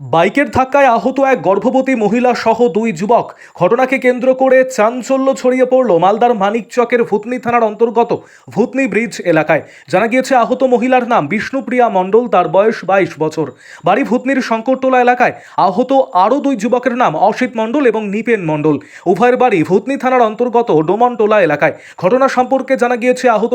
বাইকের ধাক্কায় আহত এক গর্ভবতী মহিলা সহ দুই যুবক। ঘটনাকে কেন্দ্র করে চাঞ্চল্য ছড়িয়ে পড়ল মালদার মানিকচকের ভূতনি থানার অন্তর্গত ভূতনি ব্রিজ এলাকায়। জানা গিয়েছে, আহত মহিলার নাম বিষ্ণুপ্রিয়া মণ্ডল, তার বয়স বাইশ বছর। বাড়ি ভূতনির শঙ্করটোলা এলাকায় আহত আরও দুই যুবকের নাম অসিত মণ্ডল এবং নিপেন মণ্ডল। উভয়ের বাড়ি ভূতনি থানার অন্তর্গত ডোমনটোলা এলাকায়। ঘটনা সম্পর্কে জানা গিয়েছে, আহত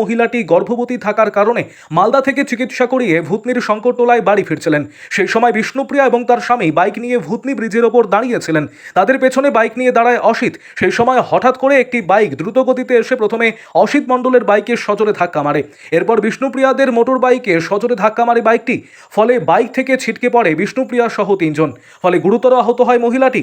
মহিলাটি গর্ভবতী থাকার কারণে মালদা থেকে চিকিৎসা করিয়ে ভূতনির শঙ্করটোলায় বাড়ি ফিরছিলেন। সেই সময় বিষ্ণুপ্রিয়া এবং তার স্বামী বাইক নিয়ে ভূতনি ব্রিজের ওপর দাঁড়িয়েছিলেন। তাদের পেছনে বাইক নিয়ে দাঁড়ায় অসিত। সেই সময় হঠাৎ করে একটি বাইক দ্রুত গতিতে এসে প্রথমে অসিত মণ্ডলের বাইকে সজোরে ধাক্কা মারে। এরপর বিষ্ণুপ্রিয়াদের মোটর বাইকে সজোরে ধাক্কা মারে বাইকটি। ফলে বাইক থেকে ছিটকে পড়ে বিষ্ণুপ্রিয়া সহ তিনজন। ফলে গুরুতর আহত হয় মহিলাটি।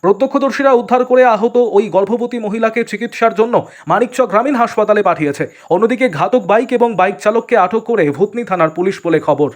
প্রত্যক্ষদর্শীরা উদ্ধার করে আহত ওই গর্ভবতী মহিলাকে চিকিৎসার জন্য মানিকচক গ্রামীণ হাসপাতালে পাঠিয়েছে। অন্যদিকে ঘাতক বাইক এবং বাইক চালককে আটক করে ভূতনি থানার পুলিশ বলে খবর।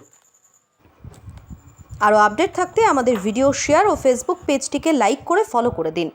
আরও আপডেট থাকতে আমাদের ভিডিও শেয়ার ও ফেসবুক পেজটিকে লাইক করে ফলো করে দিন।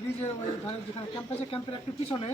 ব্রিজের যেখানে ক্যাম্প আছে ক্যাম্পের একটু পিছনে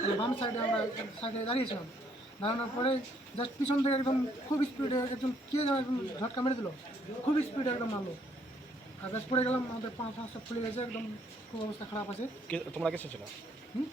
মানে বাম সাইডে আমরা সাইডে দাঁড়িয়েছিলাম। দাঁড়ানোর পরে জাস্ট পিছন থেকে একদম খুব স্পিডে একদম কে যেন একদম ঝটকা মেরে দিল। খুব স্পিডে একদম মারলো। আর পড়ে গেলাম আমাদের পাঁচ ফা সব ফুলে গেছে একদম খুব অবস্থা খারাপ আছে। তোমরা কিসে ছিল? হুম?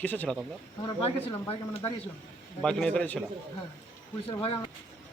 কিসে ছিল তোমরা? আমরা বাইকে ছিলাম বাইকে মানে দাঁড়িয়েছিলাম। বাইক নিয়ে দাঁড়িয়ে ছিল হ্যাঁ পুলিশের ভয়ে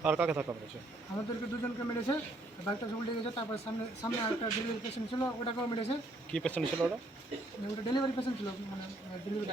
আর কাকে ধাক্কা মেরেছে? আমাদেরকে দুজনকে মেরেছে বাইকটা উল্টে গেছে তারপর সামনে সামনে আরেকটা ডেলিভারি পেশেন্ট ছিল ওটাকেও মেরেছে। কি পেশেন্ট ছিল ওরা মানে ওটা ডেলিভারি পেশেন্ট ছিল মানে ডেলিভারি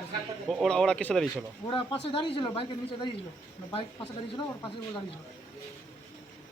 ওরা ওরা কিসে দাঁড়িয়ে ছিল? ওরা পাশে দাঁড়িয়েছিল বাইকের নিচে দাঁড়িয়েছিল মানে বাইক পাশে দাঁড়িয়েছিল ওর পাশে ও দাঁড়িয়েছিল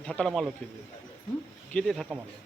ধাক্কাটা মারলো কি দিয়ে? হুম? কি দিয়ে ধাক্কা মারলো?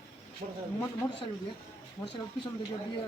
মোটর সাইকেল দিয়ে মোটর সাইকেল পিছন দিকে দিয়ে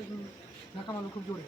ধাক্কা মারলো খুব জোরে।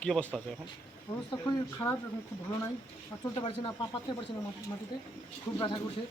কি অবস্থা আছে এখন? অবস্থা খুবই খারাপ এবং খুব ভালো নাই। আর চলতে পারছি না পা পাততে পারছি না মাটিতে। খুব ব্যথা করছে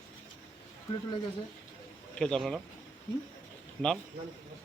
ফুলে তুলে গেছে। ঠিক আছে আপনার নাম? নাম?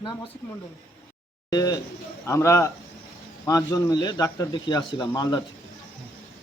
নাম অসিত মণ্ডল। আমরা পাঁচজন মিলে ডাক্তার দেখিয়ে আসছিলাম মালদা থেকে।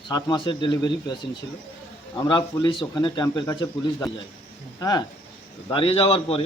সাত মাসের ডেলিভারি পেশেন্ট ছিল। আমরা পুলিশ ওখানে ক্যাম্পের কাছে পুলিশ দাঁড়িয়ে যাই হ্যাঁ দাঁড়িয়ে যাওয়ার পরে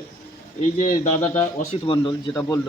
এই যে দাদাটা অসিত মণ্ডল যেটা বলল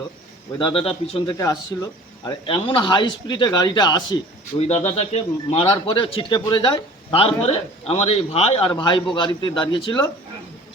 ওই দাদাটা পিছন থেকে আসছিল। আর এমন হাই স্পিডে গাড়িটা আসে ওই দাদাটাকে মারার পরে ছিটকে পড়ে যায়। তারপরে আমার এই ভাই আর ভাই বউ গাড়িতে দাঁড়িয়েছিল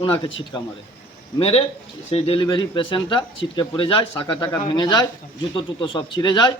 ওনাকে ছিটকা মারে। মেরে সেই ডেলিভারি পেশেন্টটা ছিটকে পড়ে যায় শাখা টাকা ভেঙে যায় জুতো টুতো সব ছিঁড়ে যায়।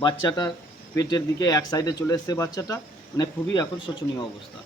বাচ্চাটা পেটের দিকে এক সাইডে চলে এসছে বাচ্চাটা। মানে খুবই এখন শোচনীয় অবস্থা।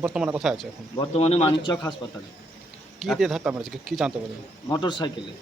বর্তমানে কোথায় আছে এখন? বর্তমানে মানিকচক হাসপাতালে। কি দিয়ে ধাক্কা মেরেছে? কি- জানতে পারেন মোটর সাইকেলে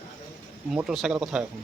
মোটর সাইকেল কোথায় এখন?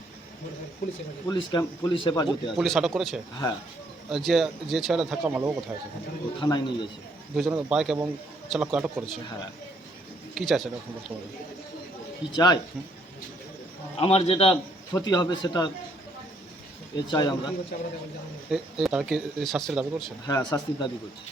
পুলিশ ক্যাম্প পুলিশ হেফাজতে পুলিশ আটক করেছে? হ্যাঁ। যে যে ছেলেটা ধাক্কা মারলো ও কোথায় আছে? ও থানায় নিয়ে গেছে। দুজনে বাইক এবং চালককে আটক করেছে? হ্যাঁ। কি চাইছেন এখন বর্তমানে? কি চাই? আমার যেটা ক্ষতি হবে সেটা এ চাই আমরা। তারা কি এই শাস্তির দাবি করছেন হ্যাঁ শাস্তির দাবি করছি।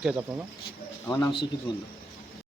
ঠিক আছে আপনার নাম? আমার নাম শিক্ষিত মন্ডল